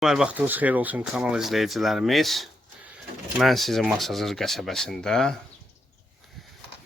Hər vaxtınız xeyir olsun kanal izləyicilərimiz. Mən sizin Masazır qəsəbəsində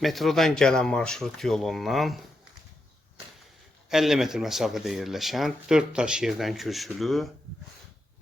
metrodan gələn marşrut yolundan 50 metr məsafədə yerləşən 4 daş yerdən kürsülü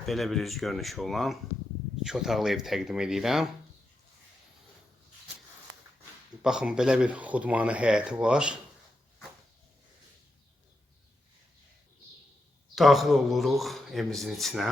belə bir üz görünüşü olan iki otaqlı ev təqdim edirəm. Baxın belə bir xudmanı həyəti var. Daxil oluruq evimizin içinə.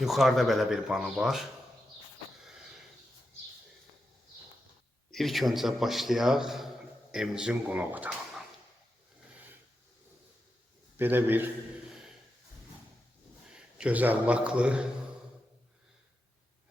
Yuxarıda belə bir banı var. İlk öncə başlayaq evimizin qonaq otağından. Belə bir gözəl laklı,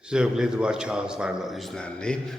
zövqlü divar kağızlarla üzlənilib.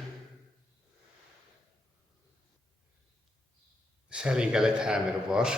Səliqəli təmiri var.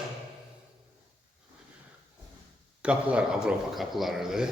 Qapılar Avropa qapılarıdır.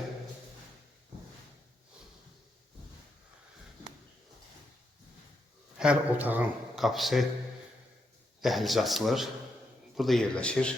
Hər otağın qapısı dəhlizə açılır. Burada yerləşir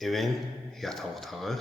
evin yataq otağı.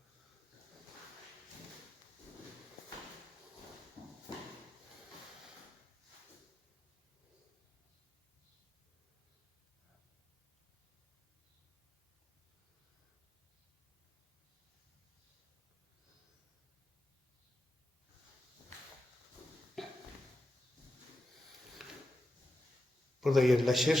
Burada yerləşir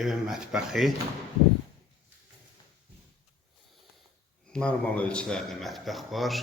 evin mətbəxi. Normal ölçülərdə mətbəx var.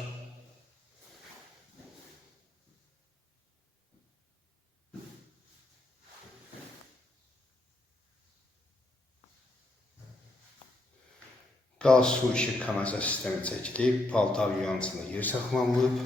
Qaz, su, işıq, kanalizasiya sistemi çəkilib, paltar yuyançında yer saxlanılıb.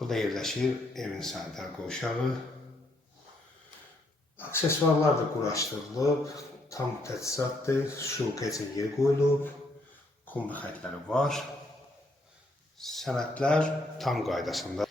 Burada yerləşir evin sanitar qovşağı. Aksesuarlar da quraşdırılıb, tam təchizatdır, su keçən yer qoyulub, kombi xətləri var. Sənədlər tam qaydasında.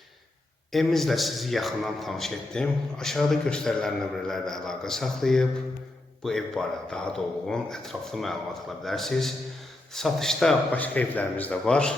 Evimizlə sizi yaxından tanış etdim. Aşağıda göstərilən nömrələrlə əlaqə saxlayıb bu ev barədə daha dolğun, ətraflı məlumat ala bilərsiniz. Satışda başqa evlərimiz də var.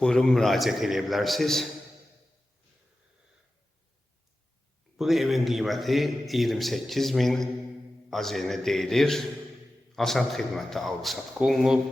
Buyurun müraciət edə bilərsiniz. Bu evin qiyməti 28 min AZN deyilir. Asan xidmətdə alqı-satqı olunub.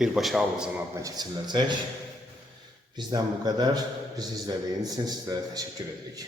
Birbaşa alıcının adına keçiriləcək. Bizdən bu qədər. Bizi izlədiyiniz üçün sizlərə təşəkkür edirik.